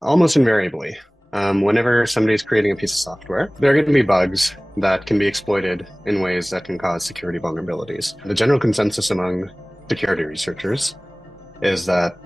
almost invariably, um, whenever somebody's creating a piece of software, there are going to be bugs that can be exploited in ways that can cause security vulnerabilities. The general consensus among security researchers is that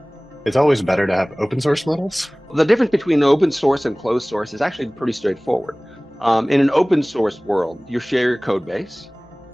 it's always better to have open source models. The difference between open source and closed source is actually pretty straightforward. Um, in an open source world, you share your code base.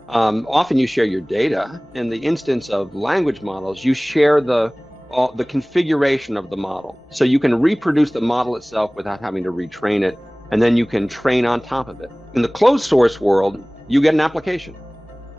Um, often you share your data. In the instance of language models, you share the all, the configuration of the model. So you can reproduce the model itself without having to retrain it, and then you can train on top of it. In the closed source world, you get an application.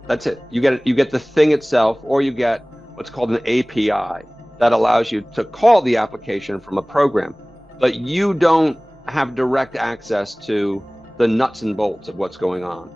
That's it. You get you get the thing itself, or you get what's called an API that allows you to call the application from a program, but you don't have direct access to the nuts and bolts of what's going on.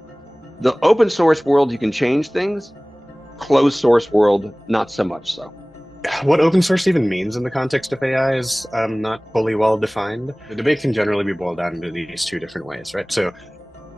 The open source world, you can change things. Closed source world, not so much so what open source even means in the context of AI is um, not fully well defined. The debate can generally be boiled down into these two different ways, right? So,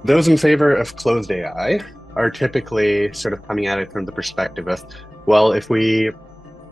those in favor of closed AI are typically sort of coming at it from the perspective of, well, if we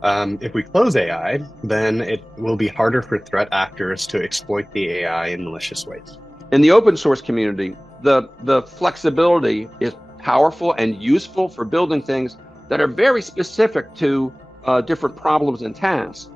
um, if we close AI, then it will be harder for threat actors to exploit the AI in malicious ways. In the open source community, the the flexibility is powerful and useful for building things that are very specific to uh, different problems and tasks.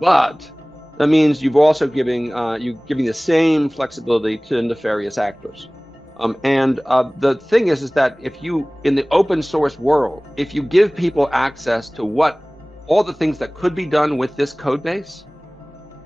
But that means you've also giving uh, you giving the same flexibility to nefarious actors. Um, and uh, the thing is, is that if you in the open source world, if you give people access to what all the things that could be done with this code base,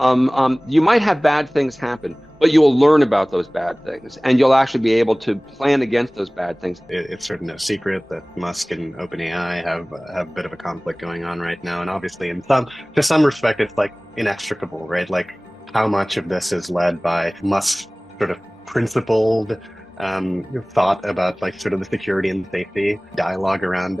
um, um, you might have bad things happen but you will learn about those bad things and you'll actually be able to plan against those bad things. It's certainly no secret that Musk and OpenAI have have a bit of a conflict going on right now, and obviously, in some to some respect, it's like inextricable, right? Like how much of this is led by Musk's sort of principled um, thought about like sort of the security and safety dialogue around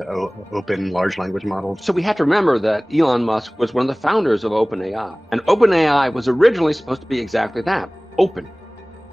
open large language models. So we have to remember that Elon Musk was one of the founders of OpenAI, and OpenAI was originally supposed to be exactly that open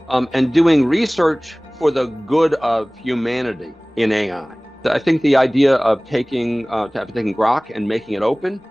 um, and doing research for the good of humanity in AI. I think the idea of taking uh, taking Grok and making it open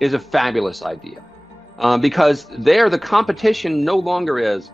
is a fabulous idea uh, because there the competition no longer is,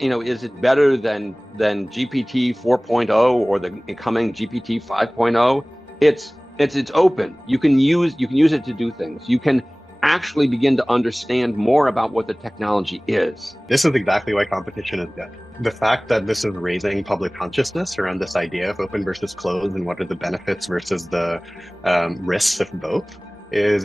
you know, is it better than than GPT 4.0 or the coming GPT 5.0? It's it's it's open. You can use you can use it to do things. You can actually begin to understand more about what the technology is. This is exactly why competition is good. The fact that this is raising public consciousness around this idea of open versus closed and what are the benefits versus the um, risks of both is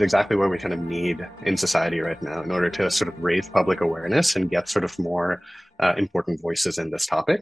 exactly what we kind of need in society right now in order to sort of raise public awareness and get sort of more uh, important voices in this topic.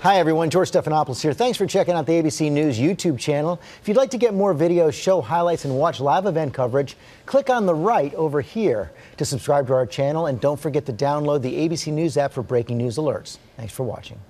Hi, everyone. George Stephanopoulos here. Thanks for checking out the ABC News YouTube channel. If you'd like to get more videos, show highlights, and watch live event coverage, click on the right over here to subscribe to our channel. And don't forget to download the ABC News app for breaking news alerts. Thanks for watching.